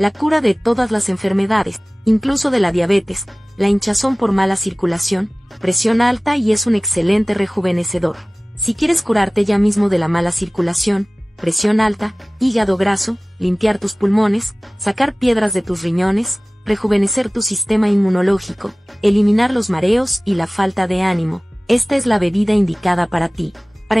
la cura de todas las enfermedades, incluso de la diabetes, la hinchazón por mala circulación, presión alta y es un excelente rejuvenecedor. Si quieres curarte ya mismo de la mala circulación, presión alta, hígado graso, limpiar tus pulmones, sacar piedras de tus riñones, rejuvenecer tu sistema inmunológico, eliminar los mareos y la falta de ánimo, esta es la bebida indicada para ti. Para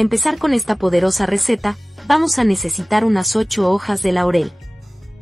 empezar con esta poderosa receta, vamos a necesitar unas 8 hojas de laurel.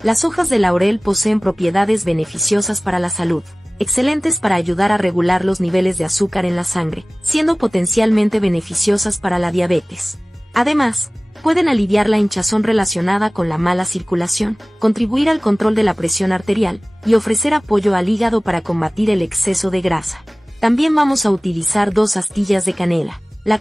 Las hojas de laurel poseen propiedades beneficiosas para la salud, excelentes para ayudar a regular los niveles de azúcar en la sangre, siendo potencialmente beneficiosas para la diabetes. Además, pueden aliviar la hinchazón relacionada con la mala circulación, contribuir al control de la presión arterial y ofrecer apoyo al hígado para combatir el exceso de grasa. También vamos a utilizar dos astillas de canela. La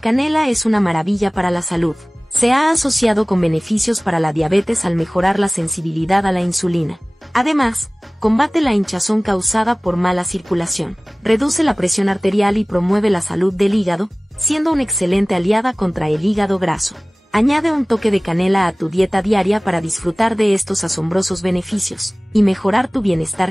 canela es una maravilla para la salud. Se ha asociado con beneficios para la diabetes al mejorar la sensibilidad a la insulina. Además, combate la hinchazón causada por mala circulación, reduce la presión arterial y promueve la salud del hígado, siendo una excelente aliada contra el hígado graso. Añade un toque de canela a tu dieta diaria para disfrutar de estos asombrosos beneficios y mejorar tu bienestar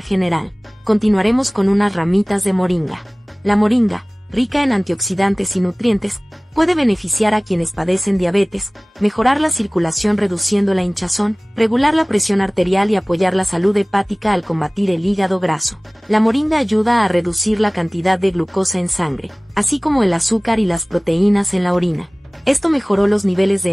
general. Continuaremos con unas ramitas de moringa. La moringa, rica en antioxidantes y nutrientes, puede beneficiar a quienes padecen diabetes, mejorar la circulación reduciendo la hinchazón, regular la presión arterial y apoyar la salud hepática al combatir el hígado graso. La moringa ayuda a reducir la cantidad de glucosa en sangre, así como el azúcar y las proteínas en la orina. Esto mejoró los niveles de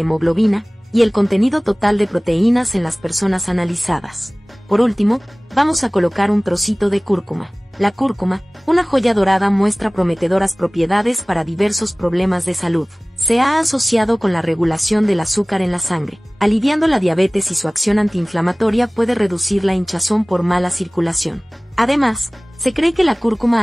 hemoglobina y el contenido total de proteínas en las personas analizadas. Por último, vamos a colocar un trocito de cúrcuma. La cúrcuma, una joya dorada muestra prometedoras propiedades para diversos problemas de salud. Se ha asociado con la regulación del azúcar en la sangre, aliviando la diabetes y su acción antiinflamatoria puede reducir la hinchazón por mala circulación. Además, se cree que la cúrcuma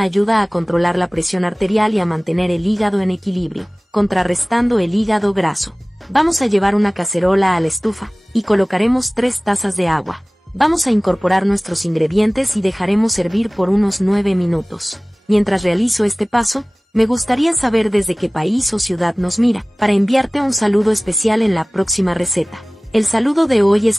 ayuda a controlar la presión arterial y a mantener el hígado en equilibrio, contrarrestando el hígado graso. Vamos a llevar una cacerola a la estufa, y colocaremos tres tazas de agua. Vamos a incorporar nuestros ingredientes y dejaremos hervir por unos 9 minutos. Mientras realizo este paso, me gustaría saber desde qué país o ciudad nos mira, para enviarte un saludo especial en la próxima receta. El saludo de hoy es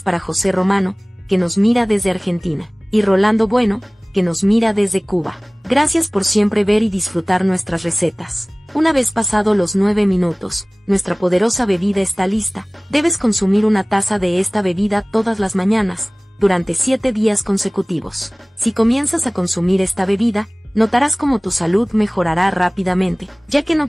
para José Romano, que nos mira desde Argentina, y Rolando Bueno, que nos mira desde Cuba. Gracias por siempre ver y disfrutar nuestras recetas. Una vez pasado los 9 minutos, nuestra poderosa bebida está lista. Debes consumir una taza de esta bebida todas las mañanas, durante 7 días consecutivos. Si comienzas a consumir esta bebida, notarás como tu salud mejorará rápidamente, ya que no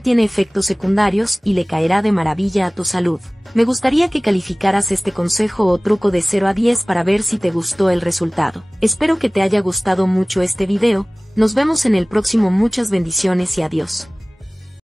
tiene efectos secundarios y le caerá de maravilla a tu salud. Me gustaría que calificaras este consejo o truco de 0 a 10 para ver si te gustó el resultado. Espero que te haya gustado mucho este video, nos vemos en el próximo muchas bendiciones y adiós.